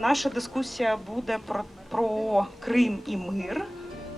Наша дискусія буде про, про Крим і мир,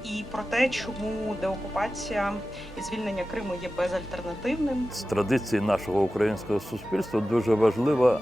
і про те, чому деокупація і звільнення Криму є безальтернативним. З традиції нашого українського суспільства дуже важлива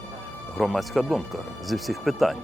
громадська думка зі всіх питань.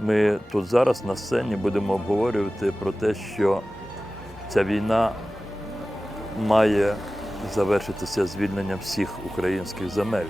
Ми тут зараз на сцені будемо обговорювати про те, що ця війна має завершитися звільненням всіх українських земель.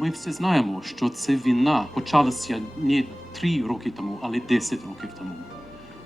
Ми всі знаємо, що ця війна почалася не три роки тому, але 10 років тому.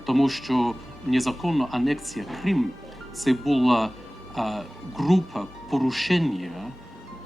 Тому що незаконна анексія Крим це була а, група порушення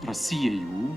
Росією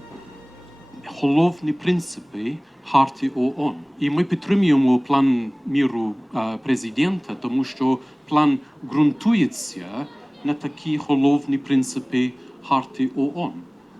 головні принципи Харти ООН. І ми підтримуємо план міру а, президента, тому що план ґрунтується на такі головні принципи Харти ООН.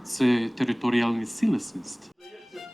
Це територіальна цілісність.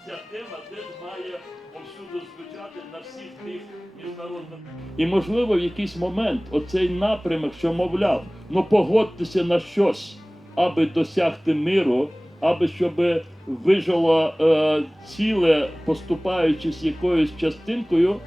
Ця тема теж має повсюду звучати на всіх тих міжнародних. І можливо, в якийсь момент оцей напрямок, що мовляв, ну погодьтеся на щось, аби досягти миру, аби щоб вижило е, ціле, поступаючись якоюсь частинкою,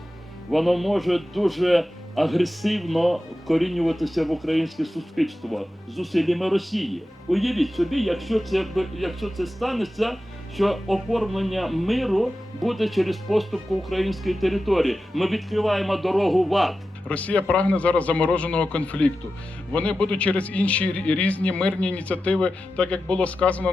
воно може дуже агресивно вкорінюватися в українське суспільство зусиллями Росії. Уявіть собі, якщо це якщо це станеться, що оформлення миру буде через поступку української території. Ми відкриваємо дорогу в ад. Росія прагне зараз замороженого конфлікту. Вони будуть через інші різні мирні ініціативи, так як було сказано,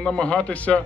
намагатися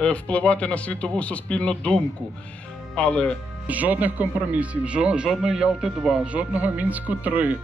е, впливати на світову суспільну думку. Але жодних компромісів, жодної Ялти 2 жодного Мінську 3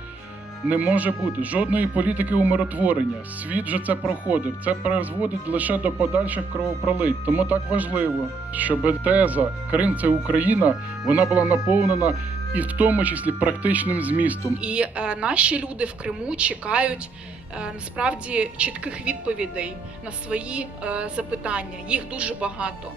не може бути, жодної політики умиротворення. Світ же це проходив. Це призводить лише до подальших кровопролить. Тому так важливо, щоб теза Крим це Україна, вона була наповнена і в тому числі практичним змістом. І е, наші люди в Криму чекають е, насправді чітких відповідей на свої е, запитання. Їх дуже багато.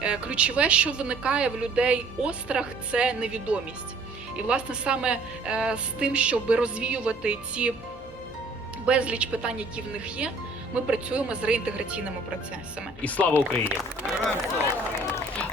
Е, ключове, що виникає в людей острах, це невідомість. І власне саме е, з тим, щоб розвіювати ці безліч питань, які в них є, ми працюємо з реінтеграційними процесами. І слава Україні!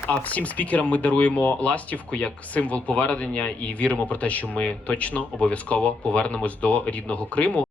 А всім спікерам ми даруємо ластівку як символ повернення і віримо про те, що ми точно обов'язково повернемось до рідного Криму.